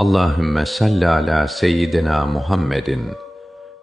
Allahümme salli ala seyyidina Muhammedin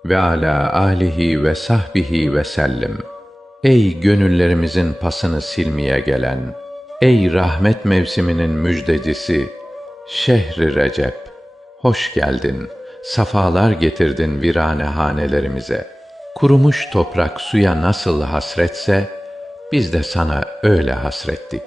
ve ala alihi ve sahbihi ve sellim. Ey gönüllerimizin pasını silmeye gelen, ey rahmet mevsiminin müjdecisi, şehri Recep, hoş geldin, safalar getirdin virane hanelerimize. Kurumuş toprak suya nasıl hasretse, biz de sana öyle hasrettik.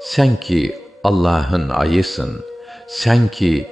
Sen ki Allah'ın ayısın, sen ki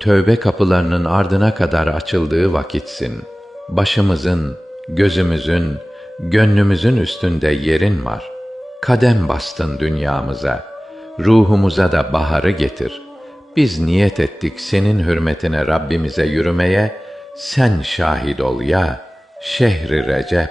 tövbe kapılarının ardına kadar açıldığı vakitsin. Başımızın, gözümüzün, gönlümüzün üstünde yerin var. Kadem bastın dünyamıza, ruhumuza da baharı getir. Biz niyet ettik senin hürmetine Rabbimize yürümeye, sen şahit ol ya, şehri Recep.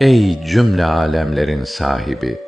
Ey cümle alemlerin sahibi,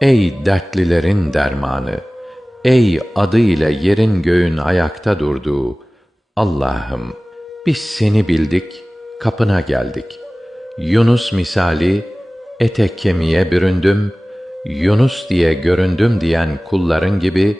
ey dertlilerin dermanı, ey adı ile yerin göğün ayakta durduğu Allah'ım, biz seni bildik, kapına geldik. Yunus misali, ete kemiğe büründüm, Yunus diye göründüm diyen kulların gibi,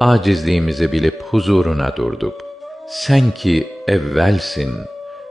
acizliğimizi bilip huzuruna durduk. Sen ki evvelsin,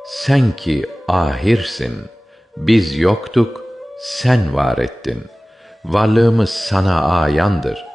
sen ki ahirsin, biz yoktuk, sen var ettin. Varlığımız sana ayandır.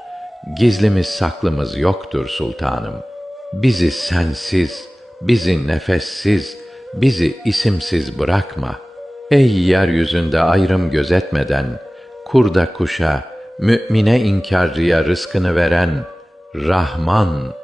Gizlimiz saklımız yoktur sultanım. Bizi sensiz, bizi nefessiz, bizi isimsiz bırakma. Ey yeryüzünde ayrım gözetmeden, kurda kuşa, mümine inkarcıya rızkını veren Rahman,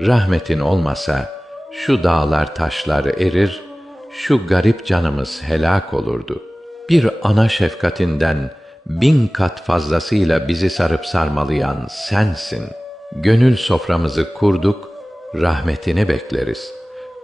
rahmetin olmasa şu dağlar taşlar erir, şu garip canımız helak olurdu. Bir ana şefkatinden bin kat fazlasıyla bizi sarıp sarmalayan sensin. Gönül soframızı kurduk, rahmetini bekleriz.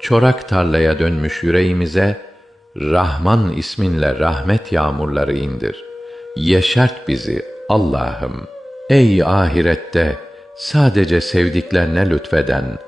Çorak tarlaya dönmüş yüreğimize, Rahman isminle rahmet yağmurları indir. Yeşert bizi Allah'ım. Ey ahirette sadece sevdiklerine lütfeden,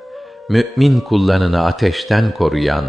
mümin kullarını ateşten koruyan,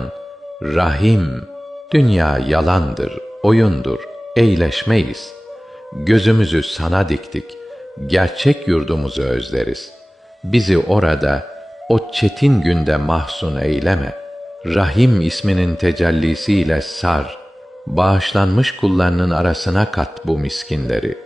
Rahim, dünya yalandır, oyundur, eğleşmeyiz. Gözümüzü sana diktik, gerçek yurdumuzu özleriz. Bizi orada, o çetin günde mahzun eyleme. Rahim isminin tecellisiyle sar, bağışlanmış kullarının arasına kat bu miskinleri.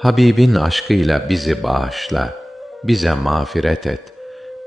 Habibin aşkıyla bizi bağışla, bize mağfiret et,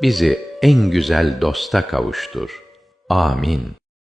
bizi en güzel dosta kavuştur. Amin.